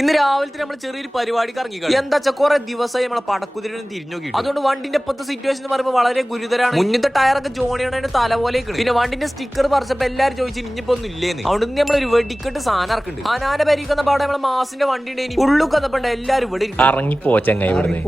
ഇന്ന് രാവിലത്തെ നമ്മൾ ചെറിയൊരു പരിപാടി ഇറങ്ങി എന്താ വെച്ചാൽ കുറെ ദിവസമായി നമ്മളെ പടക്കുതിരനും തിരിഞ്ഞു നോക്കി അതുകൊണ്ട് വണ്ടിന്റെ ഇപ്പത്തെ സിറ്റുവേഷൻ എന്ന് പറയുമ്പോൾ വളരെ ഗുരുതരമാണ് മുന്നത്തെ ടയറൊക്കെ ജോണിയുടെ തല പോലെ പിന്നെ വണ്ടിന്റെ സ്റ്റിക്കർ പറിച്ചപ്പോ എല്ലാരും ചോദിച്ചു ഇനിയിപ്പോ ഒന്നും ഇല്ലേന്ന് അവിടെ നമ്മൾ ഒരു വെടിക്കെട്ട് സാധനം ഇറക്കുന്നുണ്ട്. അനാന പരിക്കുന്ന പാടെ നമ്മളെ മാസിന്റെ വണ്ടി ഉണ്ടായി ഉള്ളു കന്നപ്പണ്ട് എല്ലാരും ഇവിടെ. ഇറങ്ങി പോച്ചങ്ങ ഇവിടെ.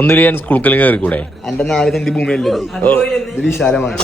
ഒന്നുമില്ല ഞാൻ സ്കൂളിൽ കയറിക്കൂടെ എന്റെ നാല് തണ്ടി ഭൂമിയല്ലേ വിശാലമാണ്.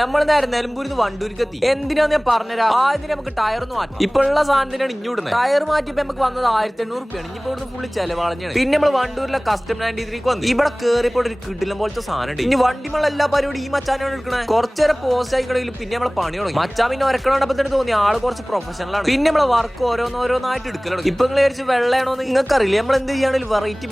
നമ്മൾ നേരെ നിലമ്പൂരിന്ന് എത്തി. എന്തിനാന്ന് ഞാൻ പറഞ്ഞുതരാം? ആദ്യം നമുക്ക് ടയർ ഒന്ന് മാറ്റി. ഇപ്പൊ ഉള്ള സാധനത്തിനാണ് ഇഞ്ഞൂടുന്നത് ടയർ മാറ്റിയപ്പോ നമുക്ക് വന്നത് ആയിരത്തി എണ്ണൂറ് റുപ്യാണ്. ഇനിയിപ്പോ ഇവിടുന്ന് ഫുള്ള് ചെലവാളഞ്ഞാണ്. പിന്നെ നമ്മൾ വണ്ടൂരിലെ കസ്റ്റം നയന്റി ത്രീക്ക് വന്നു. ഇവിടെ കേറിയപ്പോൾ ഒരു കിടിലം പോലത്തെ സാധനം ഇനി വണ്ടിമുള്ള എല്ലാ പരിപാടി ഈ മച്ചാനാണ് എടുക്കണേ. കുറച്ചേരം പോസ്റ്റ് ആയിക്കണമെങ്കിൽ പിന്നെ നമ്മളെ പണി തുടങ്ങി. മച്ചാ പിന്നെ ഒരക്കണപ്പോ തന്നെ തോന്നി. ആൾ കുറച്ച് പ്രൊഫഷണൽ ആണ്. പിന്നെ നമ്മളെ വർക്ക് ഓരോന്നോരോന്നായിട്ട് എടുക്കലാണ് ഇപ്പൊ നിങ്ങൾ വിചാരിച്ച് വെള്ളയാണോന്ന് നിങ്ങൾക്ക് അറിയില്ല നമ്മൾ എന്ത് ചെയ്യാണെങ്കിൽ വെറൈറ്റി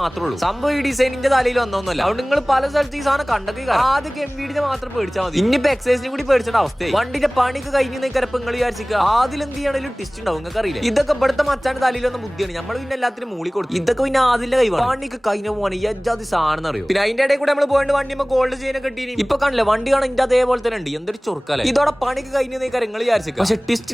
മാത്രമേ ഉള്ളൂ. സംഭവം ഈ ഡിസൈനിന്റെ തലയിൽ വന്നൊന്നുമല്ല അതുകൊണ്ട് നിങ്ങൾ പല സ്ഥലത്ത് ഈ സാധനം കണ്ടൊക്കെ ആദ്യം എം വീടിനെ മാത്രം പേടിച്ചാൽ മതി. ഇനിയിപ്പോ എക്സൈസിനെ കൂടി പേടിച്ചേണ്ട അവസ്ഥയായി. വണ്ടിന്റെ പണിക്ക് കഴിഞ്ഞ് നിൽക്കാരപ്പം നിങ്ങൾ വിചാരിച്ചിരിക്കുക. എന്ത് ചെയ്യണമെങ്കിലും ടിസ്റ്റ് ഉണ്ടാവും. നിങ്ങൾക്ക് അറിയില്ല ഇതൊക്കെ ഇവിടുത്തെ മച്ചാന്റെ തലയിൽ വന്ന ബുദ്ധിയാണ്. നമ്മൾ പിന്നെ എല്ലാത്തിനും മൂളി കൊടുക്കും ഇതൊക്കെ പിന്നെ അതിന്റെ കൈ വണ്ടിക്ക് കഴിഞ്ഞ പോകാൻ യജാതി സാധനം അറിയോ? പിന്നെ അതിന്റെ ഇടയിൽ കൂടെ നമ്മൾ പോയിട്ട് വണ്ടി നമ്മൾ ഗോൾഡ് ചെയ്യാൻ കിട്ടി ഇപ്പൊ കാണില്ല വണ്ടി കാണാൻ ഇതിന്റെ അതേപോലെ തന്നെ ഉണ്ട്. എന്തൊരു ചൊറുക്കാല ഇതോടെ പണിക്ക് കഴിഞ്ഞ നിൽക്കാൻ നിങ്ങൾ വിചാരിച്ചു പക്ഷെ ടിസ്റ്റ്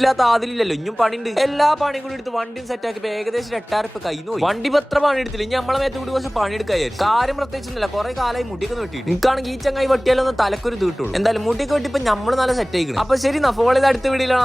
ഇല്ലാത്ത ആദ്യമില്ലല്ലോ ഇനിയും പണിയുണ്ട്. എല്ലാ പണിയും കൂടി എടുത്ത് വണ്ടിയും സെറ്റ് ആക്കി ഏകദേശം എട്ടായിരം ഇപ്പൊ കയ്യിൽ പോയി. വണ്ടി എത്ര പണി എടുത്തില്ല. ഇനി നമ്മളെ മേത്ത് കൂടി കുറച്ച് പണി എടുക്കാൻ കാര്യം പ്രത്യേകിച്ചൊന്നുമില്ല. കുറെ കാലമായി മുടിയൊക്കെ വെട്ടിയിട്ട്. നിൽക്കാണെങ്കിൽ ഈ ചങ്ങായി വെട്ടിയാലൊന്നും തലക്കൊരു തീട്ടുള്ളൂ എന്തായാലും മുടിയൊക്കെ വെട്ടി ഇപ്പൊ നമ്മൾ നല്ല സെറ്റ് ആയിക്കണം. അപ്പൊ ശരി ഫോൺ ഇത് അടുത്ത വീഡിയോയിലാണ്